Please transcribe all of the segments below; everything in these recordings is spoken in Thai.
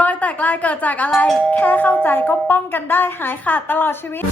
รอยแตกลายเกิดจากอะไร แค่เข้าใจก็ป้องกันได้หายขาดตลอดชีวิต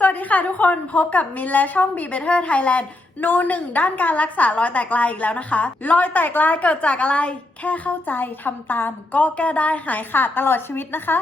สวัสดีค่ะทุกคนพบกับมินและช่อง Be Better Thailand โนหนึ่งด้านการรักษารอยแตกลายอีกแล้วนะคะ รอยแตกลายเกิดจากอะไร แค่เข้าใจทำตาม ก็แก้ได้หายขาดตลอดชีวิตนะคะ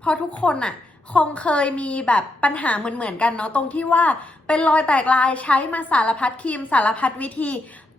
เพราะทุกคนอะ คงเคยมีแบบปัญหาเหมือนๆกันเนาะตรงที่ว่าเป็นรอยแตกลายใช้มาสารพัดครีมสารพัดวิธี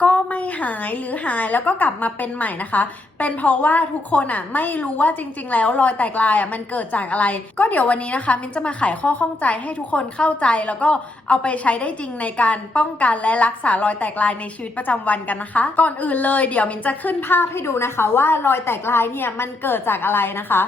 ก็ไม่หายหรือหายแล้วก็กลับมาเป็นใหม่นะคะ เป็นเพราะว่าทุกคนอะไม่รู้ว่าจริง ๆ แล้วรอยแตกลายอะมันเกิดจากอะไร ก็เดี๋ยววันนี้นะคะ มินจะมาไขข้อข้องใจให้ทุกคนเข้าใจ แล้วก็เอาไปใช้ได้จริงในการป้องกันและรักษารอยแตกลายในชีวิตประจำวันกันนะคะ ก่อนอื่นเลยเดี๋ยวมินจะขึ้นภาพให้ดูนะคะ ว่ารอยแตกลายเนี่ยมันเกิดจากอะไรนะคะ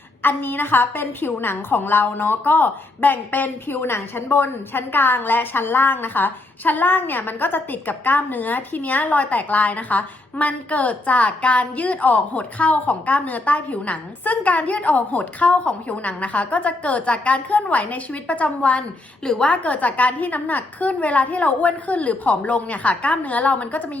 อันนี้นะคะเป็นผิวหนังของเราเนาะก็แบ่งเป็นผิวหนังชั้นบน ชั้นกลางและชั้นล่างนะคะ ชั้นล่างเนี่ยมันก็จะติดกับกล้ามเนื้อทีเนี้ยรอยแตกลายนะคะ มันเกิดจากการยืดออกหดเข้าของกล้ามเนื้อใต้ผิวหนัง ซึ่งการยืดออกหดเข้าของผิวหนังนะคะ ก็จะเกิดจากการเคลื่อนไหวในชีวิตประจำวัน หรือว่าเกิดจากการที่น้ำหนักขึ้นเวลาที่เราอ้วนขึ้นหรือผอมลงเนี่ยค่ะ กล้ามเนื้อเรามันก็จะมี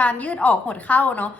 การยืดออกหดเข้าเนาะ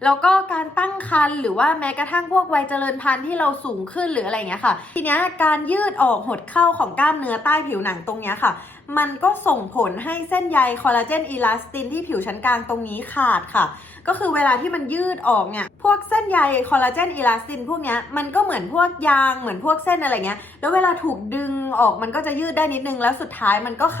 แล้วก็การตั้งครรภ์หรือว่าแม้กระทั่งพวกวัยเจริญพันธุ์ที่เราสูงขึ้นหรืออะไรเงี้ยค่ะ ทีเนี้ยการยืดออกหดเข้าของกล้ามเนื้อใต้ผิวหนังตรงเนี้ยค่ะ มันก็ส่งผลให้เส้นใยคอลลาเจนอีลาสตินที่ผิวชั้นกลางตรงนี้ขาดค่ะ ก็คือเวลาที่มันยืดออกเนี่ยพวกเส้นใยคอลลาเจนอีลาสตินพวกเนี้ยมันก็เหมือนพวกยางเหมือนพวกเส้นอะไรเงี้ยแล้วเวลาถูกดึงออกมันก็จะยืดได้นิดนึงแล้วสุดท้ายมันก็ข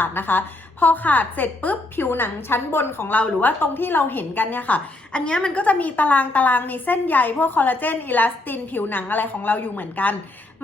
าดนะคะ อขาดเสร็จปุ๊บผิวหนังชั้นบนของเราหรือว่าตรงที่เราเห็นกันเนี่ยค่ะ อันนี้มันก็จะมีตารางตารางในเส้นใยพวกคอลลาเจนอีลาสตินผิวหนังอะไรของเราอยู่เหมือนกัน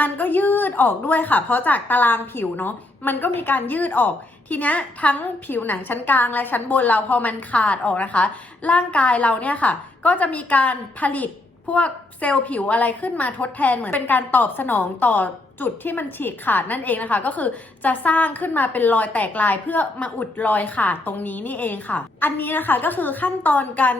มันก็ยืดออกด้วยค่ะ เพราะจากตารางผิวเนาะมันก็มีการยืดออก ทีเนี้ยทั้งผิวหนังชั้นกลางและชั้นบนเราพอมันขาดออกนะคะ ร่างกายเราเนี่ยค่ะ ก็จะมีการผลิตพวกเซลล์ผิวอะไรขึ้นมาทดแทนเหมือนเป็นการตอบสนองต่อ จุดที่มันฉีกขาดนั่นเองนะคะ ก็คือจะสร้างขึ้นมาเป็นรอยแตกลายเพื่อมาอุดรอยขาดตรงนี้นี่เองค่ะ อันนี้นะคะก็คือขั้นตอนการ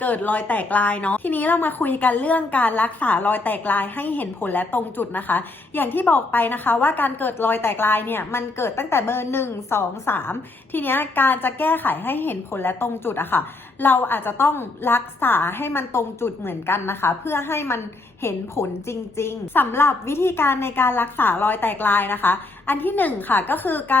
เกิดรอยแตกลายเนาะทีนี้เรามาคุยกันเรื่องการรักษารอยแตกลายให้เห็นผลและตรงจุดนะคะ อย่างที่บอกไปนะคะว่าการเกิดรอยแตกลายเนี่ยมันเกิดตั้งแต่เบอร์หนึ่งสองสามทีนี้การจะแก้ไขให้เห็นผลและตรงจุดอะค่ะ เราอาจจะต้องรักษาให้มันตรงจุดเหมือนกันนะคะ เพื่อให้มันเห็นผลจริง ๆสำหรับวิธีการในการรักษารอยแตกลายนะคะ อันที่หนึ่งค่ะก็คือกา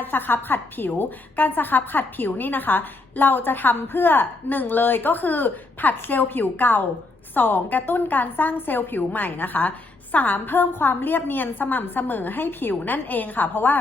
รสครับขัดผิว การสครับขัดผิวนี่นะคะ เราจะทำเพื่อหนึ่งเลยก็คือผัดเซลล์ผิวเก่า 2. กระตุ้นการสร้างเซลล์ผิวใหม่นะคะ 3. เพิ่มความเรียบเนียนสม่ำเสมอให้ผิวนั่นเองค่ะ เพราะว่า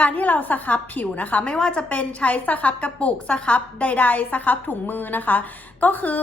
การที่เราสครับผิวนะคะ ไม่ว่าจะเป็นใช้สครับกระปุกสครับใด ๆ สครับถุงมือนะคะ ก็คือ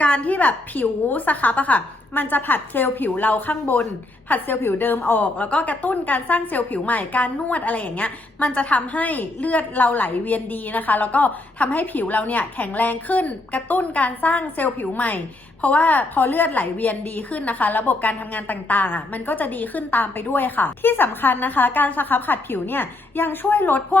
การที่แบบผิวสครับอะค่ะ มันจะผัดเซลล์ผิวเราข้างบน ผัดเซลล์ผิวเดิมออก แล้วก็กระตุ้นการสร้างเซลล์ผิวใหม่การนวดอะไรอย่างเงี้ยมันจะทำให้เลือดเราไหลเวียนดีนะคะ แล้วก็ทำให้ผิวเราเนี่ยแข็งแรงขึ้น กระตุ้นการสร้างเซลล์ผิวใหม่ เพราะว่าพอเลือดไหลเวียนดีขึ้นนะคะ ระบบการทำงานต่างๆอะมันก็จะดีขึ้นตามไปด้วยค่ะ ที่สำคัญนะคะ การสครับขัดผิวเนี่ยยังช่วยลดพว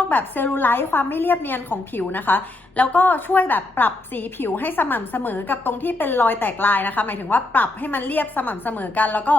กแบบเซลลูไลท์ความไม่เรียบเนียนของผิวนะคะแล้วก็ช่วยแบบปรับสีผิวให้สม่ำเสมอกับตรงที่เป็นรอยแตกลายนะคะ หมายถึงว่าปรับให้มันเรียบสม่ำเสมอกัน แล้วก็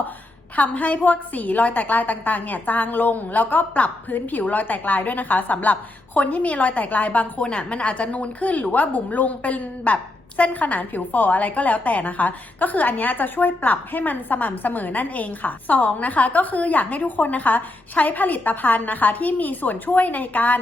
ทำให้พวกสีรอยแตกลายต่างๆเนี่ยจางลง แล้วก็ปรับพื้นผิวรอยแตกลายด้วยนะคะสำหรับคนที่มีรอยแตกลายบางคนอะมันอาจจะนูนขึ้นหรือว่าบุ๋มลงเป็นแบบเส้นขนานผิวฝ่ออะไรก็แล้วแต่นะคะ ก็คืออันนี้จะช่วยปรับให้มันสม่ำเสมอนั่นเองค่ะสองนะคะก็คืออยากให้ทุกคนนะคะ ใช้ผลิตภัณฑ์นะคะที่มีส่วนช่วยในการ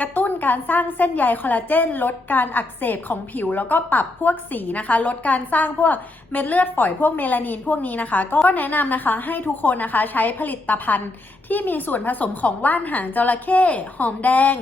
กระตุ้นการสร้างเส้นใยคอลลาเจน ลดการอักเสบของผิว แล้วก็ปรับพวกสีนะคะ ลดการสร้างพวกเม็ดเลือดฝอยพวกเมลานินพวกนี้นะคะ ก็แนะนำนะคะให้ทุกคนนะคะใช้ผลิตภัณฑ์ที่มีส่วนผสมของว่านหางจระเข้หอมแดง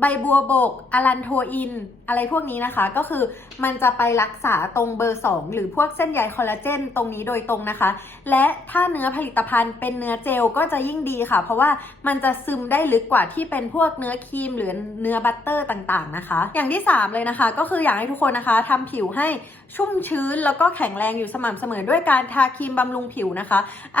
ใบบัวบกอลันโทอิน อะไรพวกนี้นะคะ ก็คือมันจะไปรักษาตรงเบอร์ 2 หรือพวกเส้นใยคอลลาเจนตรงนี้โดยตรงนะคะ และถ้าเนื้อผลิตภัณฑ์เป็นเนื้อเจลก็จะยิ่งดีค่ะ เพราะว่ามันจะซึมได้ลึกกว่าที่เป็นพวกเนื้อครีม หรือเนื้อบัตเตอร์ต่างๆนะคะ อย่างที่ 3 เลยนะคะ ก็คืออยากให้ทุกคนนะคะทำผิวให้ชุ่มชื้นแล้วก็แข็งแรงอยู่สม่ำเสมอด้วยการทาครีมบำรุงผิวนะคะ อ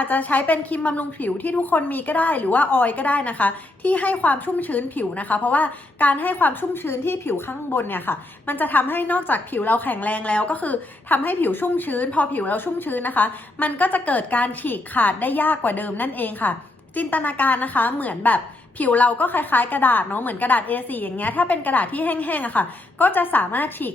าจจะใช้เป็นครีมบำรุงผิวที่ทุกคนมีก็ได้ หรือว่าออยก็ได้นะคะ ที่ให้ความชุ่มชื้นผิวนะคะ เพราะว่าการให้ความชุ่มชื้นที่ผิวข้างบนเนี่ยค่ะ มันจะทำให้นอกจากผิวเราแข็งแรงแล้วก็คือทำให้ผิวชุ่มชื้น พอผิวเราชุ่มชื้นนะคะ มันก็จะเกิดการฉีกขาดได้ยากกว่าเดิมนั่นเองค่ะ จินตนาการนะคะเหมือนแบบ ผิวเราก็คล้ายๆ กระดาษเนาะเหมือนกระดาษ A4 อย่างเงี้ยถ้าเป็นกระดาษที่แห้งๆอะค่ะ ก็จะสามารถฉีก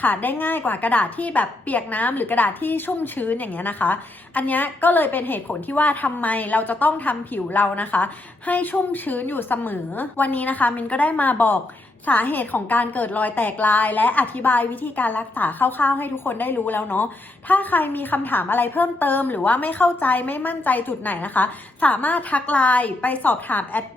ขาดได้ง่ายกว่ากระดาษที่แบบเปียกน้ำหรือกระดาษที่ชุ่มชื้นอย่างเงี้ยนะคะ อันนี้ก็เลยเป็นเหตุผลที่ว่าทำไมเราจะต้องทำผิวเรานะคะ ให้ชุ่มชื้นอยู่เสมอ วันนี้นะคะมินก็ได้มาบอก สาเหตุของการเกิดรอยแตกลาย และอธิบายวิธีการรักษาคร่าวๆให้ทุกคนได้รู้แล้วเนาะ ถ้าใครมีคำถามอะไรเพิ่มเติม หรือว่าไม่เข้าใจไม่มั่นใจจุดไหนนะคะ สามารถทักไลน์ไปสอบถามแอด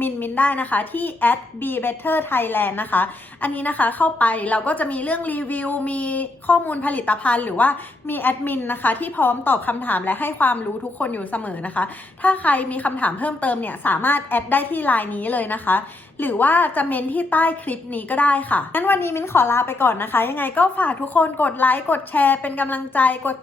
มินมินได้นะคะ ที่ at be better thailand นะคะ อันนี้นะคะเข้าไปเราก็จะมีเรื่องรีวิว มีข้อมูลผลิตภัณฑ์ หรือว่ามีแอดมินนะคะ ที่พร้อมตอบคำถามและให้ความรู้ทุกคนอยู่เสมอนะคะ ถ้าใครมีคำถามเพิ่มเติมเนี่ยสามารถแอดได้ที่ไลน์นี้เลยนะคะหรือว่าจะเมนที่ใต้คลิปนี้ก็ได้ค่ะงั้นวันนี้มิ้นขอลาไปก่อนนะคะ ยังไงก็ฝากทุกคนกดไลค์กดแชร์เป็นกำลังใจกด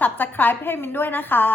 subscribe ให้มินด้วยนะคะ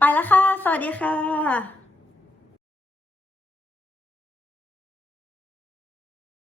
ไปแล้วค่ะ สวัสดีค่ะ